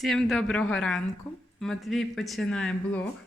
Всім доброго ранку. Матвій починає блог.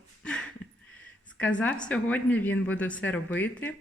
Сказав, сьогодні він буде все робити.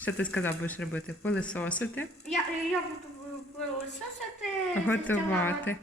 Що ти сказав, будеш робити? Пилисосити, Я, я буду пилососити, готувати,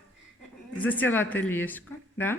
застілати ліжко. Да?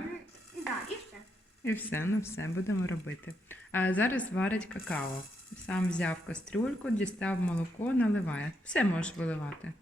Так, і все. І все, ну все, будемо робити. А зараз варить какао. Сам взяв кастрюльку, дістав молоко, наливає. Все можеш виливати.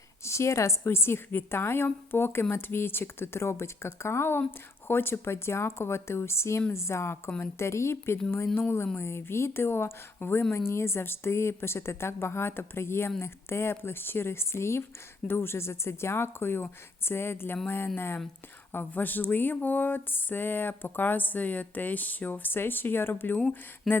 Ще раз усіх вітаю. Поки Матвійчик тут робить какао, хочу подякувати усім за коментарі під минулими відео. Ви мені завжди пишете так багато приємних, теплих, щирих слів. Дуже за це дякую. Це для мене важливо. Це показує те, що все, що я роблю, не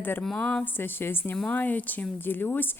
дарма, все, що я знімаю, чим ділюсь,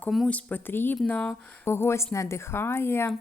комусь потрібно, когось надихає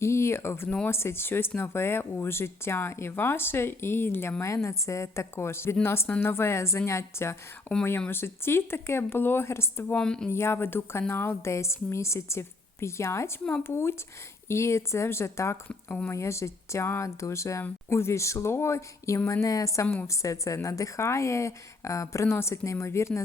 і вносить щось нове у життя і ваше, і для мене це також відносно нове заняття у моєму житті, таке блогерство. Я веду канал десь місяців 5, мабуть. І це вже так у моє життя дуже увійшло, і мене саму все це надихає, е, приносить неймовірне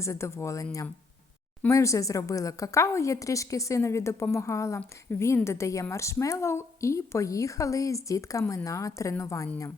задоволення. Ми вже зробили какао, я трішки синові допомагала. Він додає маршмеллоу і поїхали з дітками на тренування.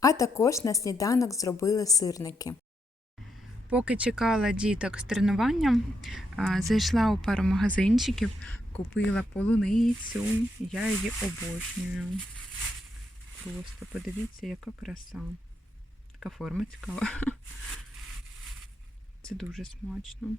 А також на сніданок зробили сирники. Поки чекала діток з тренування, а, зайшла у пару магазинчиків, купила полуницю. Я її обожнюю. Просто подивіться, яка краса. Така форма цікава. Це дуже смачно.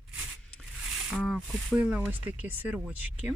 Купила ось такі сирочки.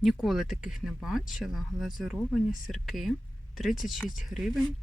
Ніколи таких не бачила. Глазуровані сирки. 36 гривень.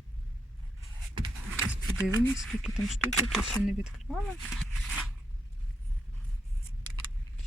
Подивимось, скільки там штучок, я ще не відкривала.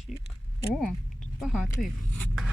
Чик. О, тут багато їх. В.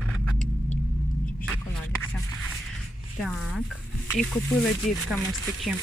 Так. І купила діткам ось такі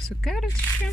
цукерочки,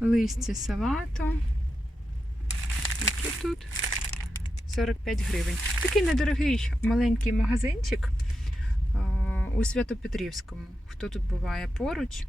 листя салату. Які тут? 45 гривень. Такий недорогий маленький магазинчик у Свято-Петрівському. Хто тут буває поруч?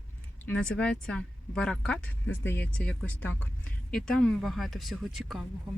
Називається Баракат, здається, якось так. І там багато всього цікавого.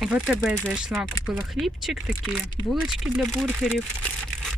В АТБ зайшла, купила хлібчик, такі булочки для бургерів.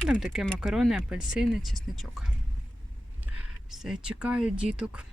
Там такі макарони, апельсини, чесничок. Все, чекаю діток.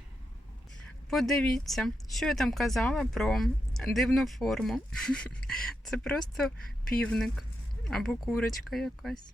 Подивіться, що я там казала про дивну форму. Це просто півник або курочка якась.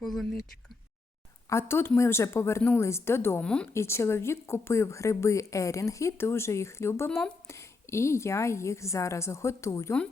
Полуничка. А тут ми вже повернулись додому, і чоловік купив гриби ерінги, дуже їх любимо, і я їх зараз готую.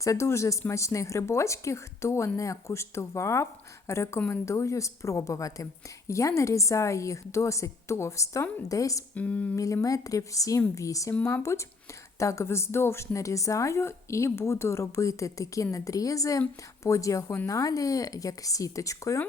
Це дуже смачні грибочки. Хто не куштував, рекомендую спробувати. Я нарізаю їх досить товсто, десь міліметрів 7-8, мабуть. Так, вздовж нарізаю і буду робити такі надрізи по діагоналі, як сіточкою.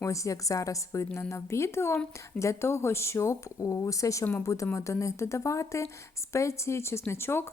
Ось як зараз видно на відео, для того, щоб усе, що ми будемо до них додавати, спеції, чесночок,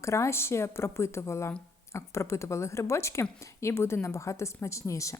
краще пропитувала пропитували грибочки і буде набагато смачніше.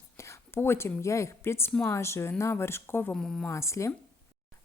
Потім я їх підсмажую на вершковому маслі,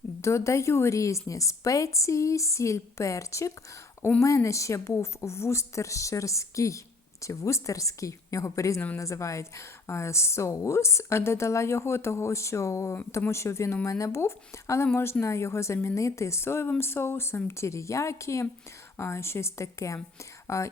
додаю різні спеції, сіль, перчик. У мене ще був вустерширський чи вустерський, його по-різному називають соус. Додала його, того, що, тому що він у мене був, але можна його замінити соєвим соусом, тіріякі, щось таке.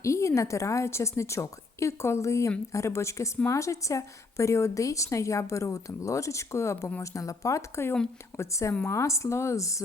І натираю чесничок. І коли грибочки смажаться, періодично я беру там ложечкою або можна лопаткою. Оце масло з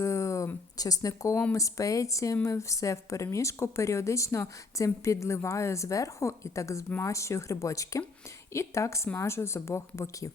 чесником, спеціями, все в перемішку. Періодично цим підливаю зверху і так змащую грибочки. І так смажу з обох боків.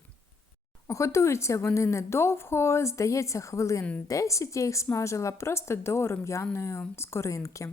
Готуються вони недовго, здається, хвилин 10 я їх смажила просто до рум'яної скоринки.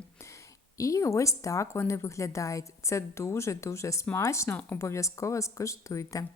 І ось так вони виглядають. Це дуже-дуже смачно, обов'язково скуштуйте.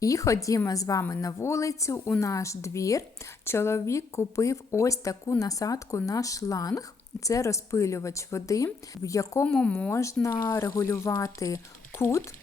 І ходімо з вами на вулицю у наш двір. Чоловік купив ось таку насадку на шланг. це розпилювач води, в якому можна регулювати кут.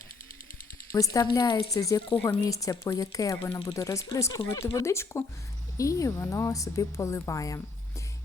Виставляється з якого місця, по яке воно буде розприскувати водичку, і воно собі поливає.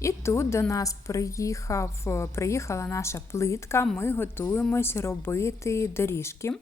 І тут до нас приїхав, приїхала наша плитка. Ми готуємось робити доріжки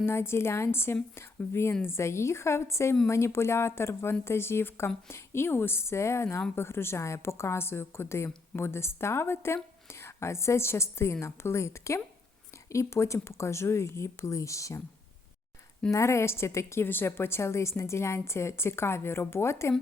на ділянці. Він заїхав, цей маніпулятор, вантажівка, і усе нам вигружає. Показую, куди буде ставити. Це частина плитки, і потім покажу її ближче. Нарешті такі вже почались на ділянці цікаві роботи.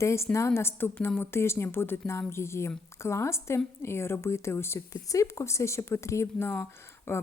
Десь на наступному тижні будуть нам її класти і робити усю підсипку, все, що потрібно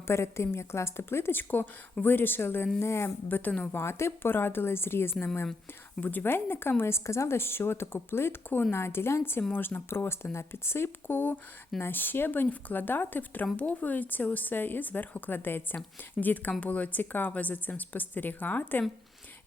перед тим, як класти плиточку. Вирішили не бетонувати, порадили з різними будівельниками і сказали, що таку плитку на ділянці можна просто на підсипку, на щебень вкладати, втрамбовується усе і зверху кладеться. Діткам було цікаво за цим спостерігати,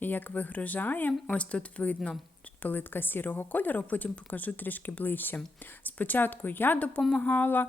як вигружає. Ось тут видно плитка сірого кольору, потім покажу трішки ближче. Спочатку я допомагала,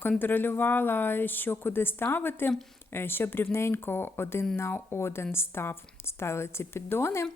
контролювала, що куди ставити, е, щоб рівненько один на один став, ставили ці піддони,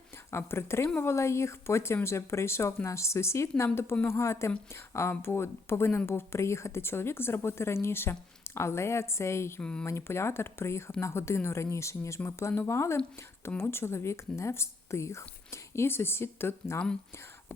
притримувала їх. Потім вже прийшов наш сусід нам допомагати, бо повинен був приїхати чоловік з роботи раніше. Але цей маніпулятор приїхав на годину раніше, ніж ми планували, тому чоловік не встиг. І сусід тут нам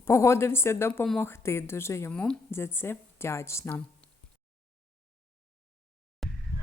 погодився допомогти. Дуже йому за це вдячна.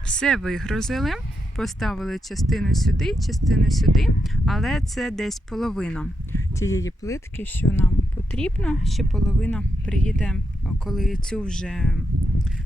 Все вигрузили, поставили частину сюди, частину сюди, але це десь половина тієї плитки, що нам потрібно. Ще половина приїде, коли цю вже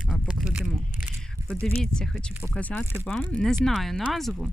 а, покладемо. Подивіться, хочу показати вам. Не знаю назву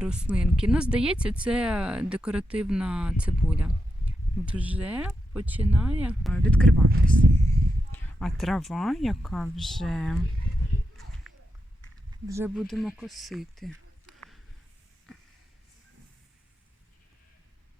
рослинки. Ну, здається, це декоративна цибуля. Вже починає відкриватись. А трава, яка вже вже будемо косити.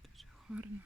Дуже гарно.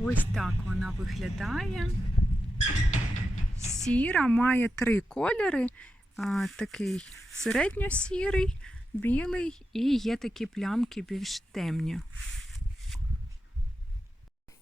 Ось так вона виглядає. Сіра має три кольори. А, такий середньосірий, білий і є такі плямки більш темні.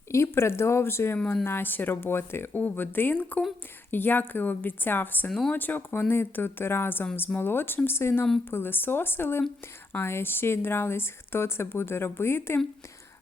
І продовжуємо наші роботи у будинку. Як і обіцяв синочок, вони тут разом з молодшим сином пилисосили, а ще й дрались, хто це буде робити.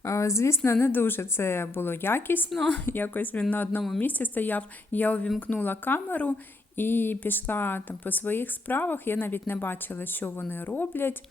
Е, Звісно, не дуже це було якісно. Якось він на одному місці стояв. Я увімкнула камеру і пішла там по своїх справах. Я навіть не бачила, що вони роблять.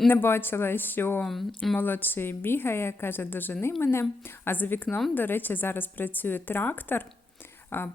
Не бачила, що молодший бігає, каже, дожени мене. А за вікном, до речі, зараз працює трактор.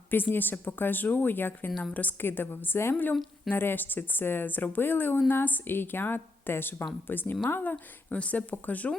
Пізніше покажу, як він нам розкидував землю. Нарешті це зробили у нас, і я теж вам познімала і все покажу.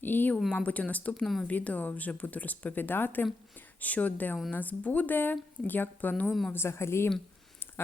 І, мабуть, у наступному відео вже буду розповідати, що де у нас буде, як плануємо взагалі,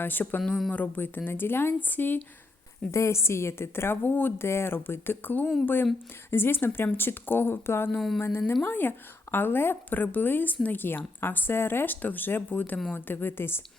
що плануємо робити на ділянці, де сіяти траву, де робити клумби. Звісно, прям чіткого плану у мене немає, але приблизно є. А все решту вже будемо дивитись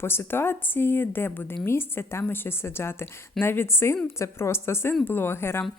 по ситуації, де буде місце, там і що саджати. Навіть син, це просто син блогера,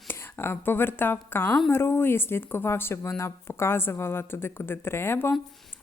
повертав камеру і слідкував, щоб вона показувала туди, куди треба,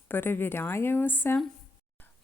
перевіряє усе.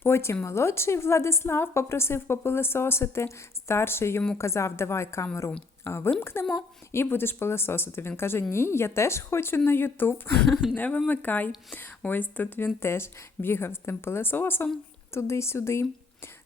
Потім молодший Владислав попросив попилисосити, старший йому казав, давай камеру вимкнемо і будеш пилисосити. Він каже, ні, я теж хочу на Ютуб, не вимикай. Ось тут він теж бігав з тим пилисосом туди-сюди.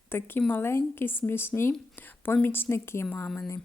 Такі маленькі, смішні помічники мамини.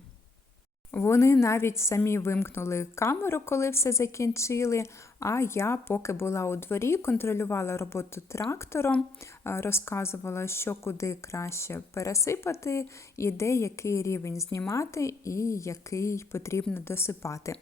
Вони навіть самі вимкнули камеру, коли все закінчили. А я, поки була у дворі, контролювала роботу трактором, розказувала, що куди краще пересипати, і де який рівень знімати, і який потрібно досипати.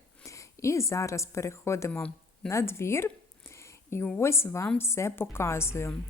І зараз переходимо на двір, і ось вам все показую.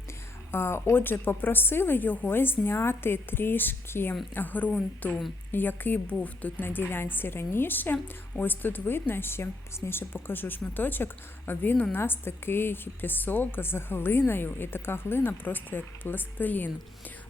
Отже, попросили його зняти трішки ґрунту, який був тут на ділянці раніше. Ось тут видно, ще пізніше покажу шматочок. Він у нас такий пісок з глиною, і така глина просто як пластилін.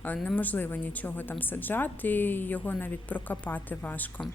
Неможливо нічого там саджати, його навіть прокопати важко.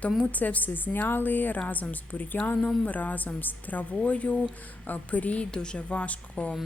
Тому це все зняли разом з бур'яном, разом з травою. Е, Пирій дуже важко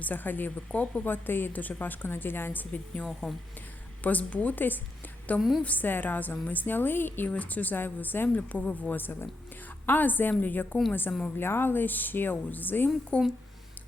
взагалі викопувати, дуже важко на ділянці від нього позбутись. Тому все разом ми зняли і ось цю зайву землю повивозили. А землю, яку ми замовляли ще узимку,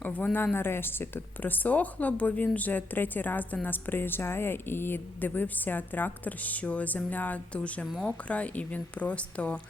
вона нарешті тут просохла, бо він вже третій раз до нас приїжджає і дивився трактор, що земля дуже мокра, і він просто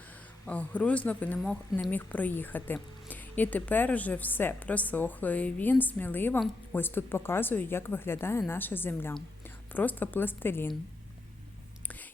е, грузнув і не мог не міг проїхати. І тепер вже все просохло, і він сміливо ось тут показує, як виглядає наша земля. Просто пластилін.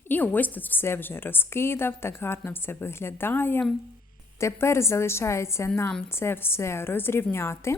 І ось тут все вже розкидав, так гарно все виглядає. Тепер залишається нам це все розрівняти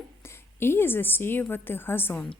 і засіювати газон.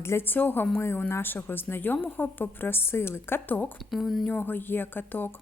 Для цього ми у нашого знайомого попросили каток, у нього є каток,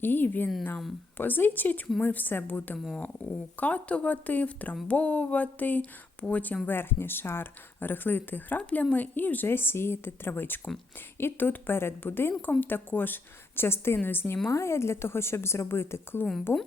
і він нам позичить. Ми все будемо укатувати, втрамбовувати, потім верхній шар рихлити граблями і вже сіяти травичку. І тут перед будинком також частину знімає для того, щоб зробити клумбу.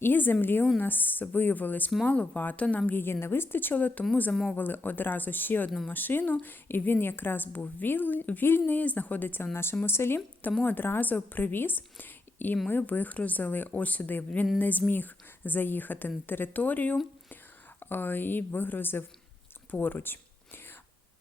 І землі у нас виявилось маловато, нам її не вистачило, тому замовили одразу ще одну машину, і він якраз був вільний, знаходиться в нашому селі, тому одразу привіз, і ми вигрузили ось сюди. Він не зміг заїхати на територію е, і вигрузив поруч.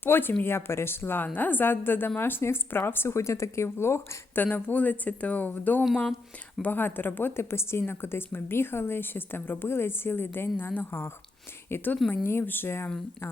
Потім я перейшла назад до домашніх справ. Сьогодні такий влог, то на вулиці, то вдома. Багато роботи, постійно кудись ми бігали, щось там робили цілий день на ногах. І тут мені вже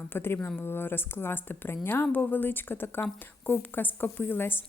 потрібно було розкласти прання, бо величка така кубка скопилась.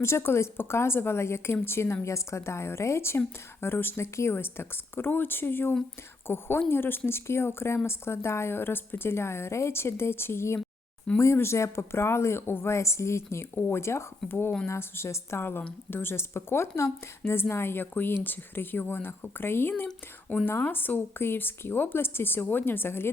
Вже колись показувала, яким чином я складаю речі. Рушники ось так скручую, кухонні рушнички окремо складаю, розподіляю речі, де чиї. Ми вже попрали увесь літній одяг, бо у нас вже стало дуже спекотно. Не знаю, як у інших регіонах України. У нас у Київській області сьогодні взагалі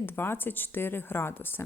24 градуси.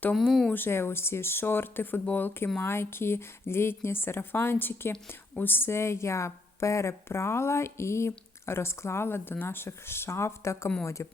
Тому вже усі шорти, футболки, майки, літні сарафанчики, усе я перепрала і розклала до наших шаф та комодів.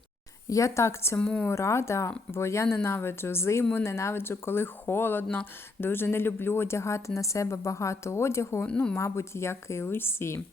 Я так цьому рада, бо я ненавиджу зиму, ненавиджу, коли холодно, дуже не люблю одягати на себе багато одягу, ну, мабуть, як і усі.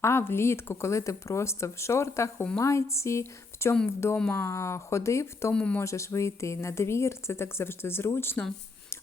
А влітку, коли ти просто в шортах, у майці, в чому вдома ходив, в тому можеш вийти на двір, це так завжди зручно.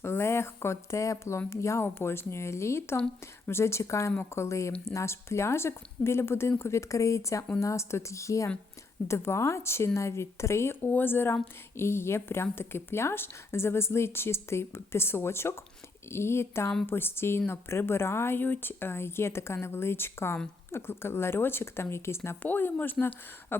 Легко, тепло. Я обожнюю літо. Вже чекаємо, коли наш пляжик біля будинку відкриється. У нас тут є два чи навіть три озера, і є прям такий пляж. Завезли чистий пісочок, і там постійно прибирають. Е, Є така невеличка як ларьочок, там якісь напої можна е,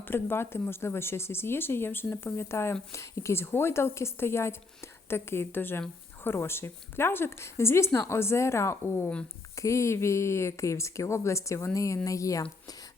придбати, можливо, щось із їжі, я вже не пам'ятаю. Якісь гойдалки стоять. Такий дуже хороший пляжик. Звісно, озера у Києві, Київській області, вони не є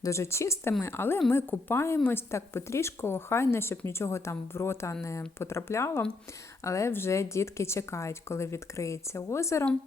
дуже чистими, але ми купаємось так потрішку, охайно, щоб нічого там в рота не потрапляло. Але вже дітки чекають, коли відкриється озеро,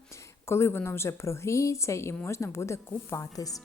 коли воно вже прогріється і можна буде купатись.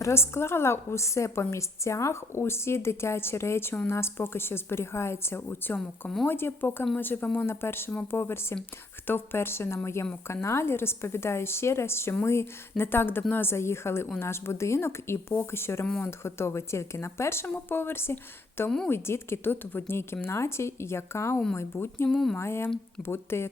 Розклала усе по місцях, усі дитячі речі у нас поки що зберігаються у цьому комоді, поки ми живемо на першому поверсі. Хто вперше на моєму каналі, розповідаю ще раз, що ми не так давно заїхали у наш будинок і поки що ремонт готовий тільки на першому поверсі, тому і дітки тут в одній кімнаті, яка у майбутньому має бути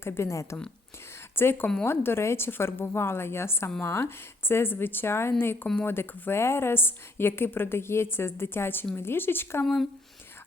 кабінетом. Цей комод, до речі, фарбувала я сама. Це звичайний комодик Верес, який продається з дитячими ліжечками.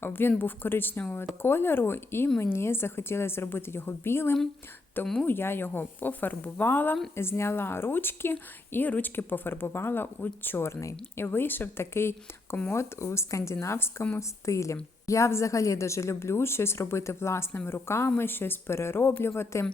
Він був коричневого кольору, і мені захотілося зробити його білим, тому я його пофарбувала, зняла ручки і ручки пофарбувала у чорний. І вийшов такий комод у скандинавському стилі. Я взагалі дуже люблю щось робити власними руками, щось перероблювати.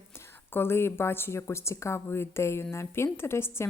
Коли бачу якусь цікаву ідею на Пінтересті,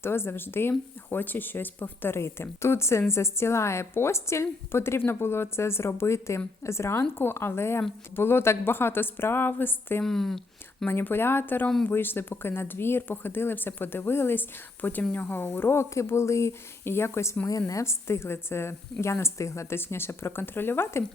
то завжди хочу щось повторити. Тут син застілає постіль. Потрібно було це зробити зранку, але було так багато справ з тим маніпулятором. Вийшли поки на двір, походили, все подивились. Потім в нього уроки були, і якось ми не встигли це. Я не встигла точніше проконтролювати.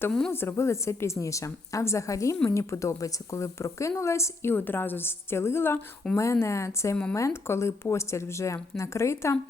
Тому зробили це пізніше. А взагалі мені подобається, коли прокинулась і одразу стілила. У мене цей момент, коли постіль вже накрита,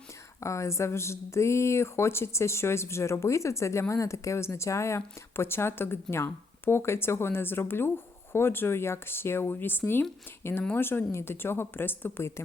завжди хочеться щось вже робити. Це для мене таке означає початок дня. Поки цього не зроблю, ходжу як ще у вісні і не можу ні до чого приступити.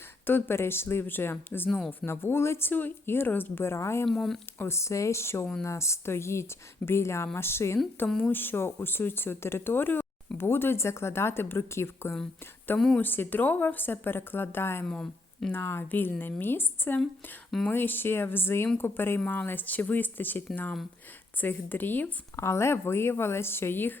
Тут перейшли вже знов на вулицю і розбираємо усе, що у нас стоїть біля машин, тому що усю цю територію будуть закладати бруківкою. Тому усі дрова все перекладаємо на вільне місце. Ми ще взимку переймались, чи вистачить нам цих дрів, але виявилось, що їх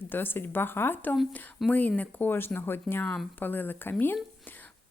досить багато. Ми не кожного дня палили камін.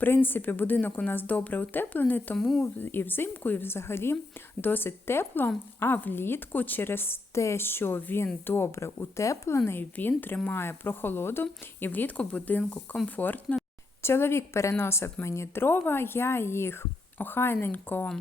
Принципі, будинок у нас добре утеплений, тому і взимку, і взагалі досить тепло. А влітку, через те, що він добре утеплений, він тримає прохолоду і влітку будинку комфортно. Чоловік переносив мені дрова, я їх охайненько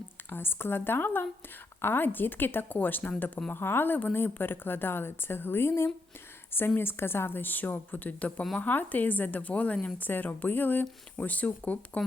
складала, а дітки також нам допомагали, вони перекладали цеглини. Самі сказали, що будуть допомагати, і з задоволенням це робили. Усю кубку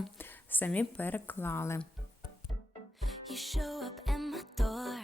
самі переклали. You show up at my door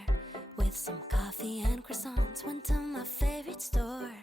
with some coffee and croissants. Went to my favorite store,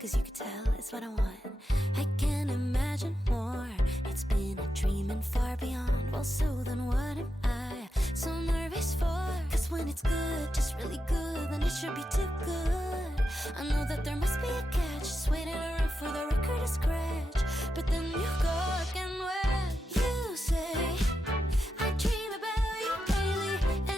cause you could tell it's what I want. I can't imagine more. It's been a dream and far beyond. Well, so then what am I so nervous for? Cause when it's good, just really good, then it should be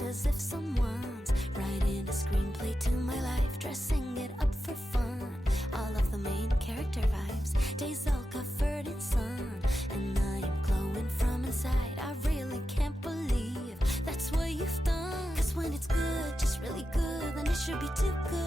As if someone's writing a screenplay to my life, dressing it up for fun. All of the main character vibes, days all covered in sun, and I am glowing from inside. I really can't believe that's what you've done. Cause when it's good, just really good, then it should be too good.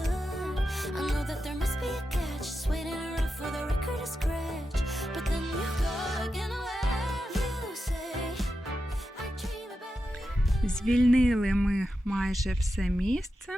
Звільнили ми майже все місце.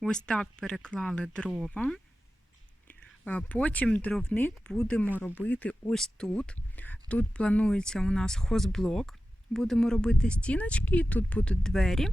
Ось так переклали дрова. Е, Потім дровник будемо робити ось тут. Тут планується у нас хозблок. Будемо робити стіночки, тут будуть двері.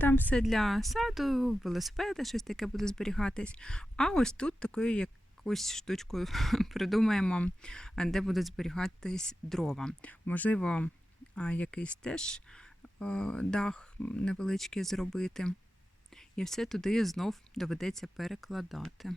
Там все для саду, велосипеди, щось таке буде зберігатись. А ось тут такою якусь штучку придумаємо, е, де будуть зберігатись дрова. Можливо, якийсь теж е, дах невеличкий зробити. І все туди знов доведеться перекладати.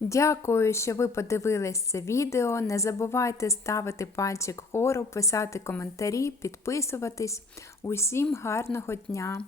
Дякую, що ви подивились це відео. Не забувайте ставити пальчик вгору, писати коментарі, підписуватись. Усім гарного дня!